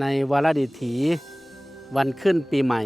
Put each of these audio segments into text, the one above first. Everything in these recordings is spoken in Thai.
ในวาระดิถี วันขึ้นปีใหม่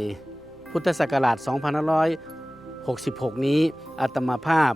พุทธศักราช 2566 นี้อาตมาภาพ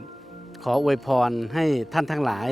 ขออวยพรให้ท่านทั้งหลาย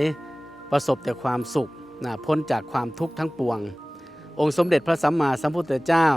ประสบแต่ความสุขนะพ้นจากความทุกข์ทั้งปวง องค์สมเด็จพระสัมมาสัมพุทธเจ้า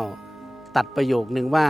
ตัดประโยคหนึ่งว่า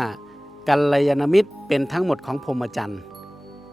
กัลยาณมิตรเป็นทั้งหมดของพรหมจรรย์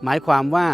หมายความว่า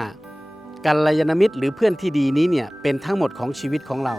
กัลยาณมิตรหรือเพื่อนที่ดีนี้เนี่ยเป็นทั้งหมดของชีวิตของเรา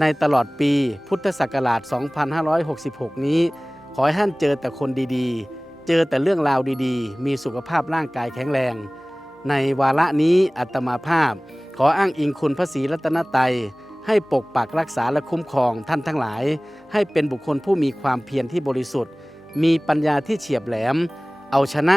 ในตลอดปีพุทธศักราช 2566 นี้ ขอให้ท่านเจอแต่คนดีๆ เจอแต่เรื่องราวดีๆ มีสุขภาพร่างกายแข็งแรง ในวาระนี้อัตมาภาพ ขออ้างอิงคุณพระศรีรัตนตรัยให้ปกปักรักษาและคุ้มครองท่านทั้งหลาย ให้เป็นบุคคลผู้มีความเพียรที่บริสุทธิ์ มีปัญญาที่เฉียบแหลม เอาชนะ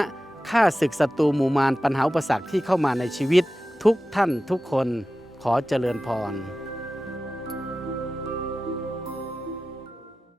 ข้าศึกศัตรูหมู่มารปัญหาอุปสรรคที่เข้ามาในชีวิต ทุกท่านทุกคนขอเจริญพร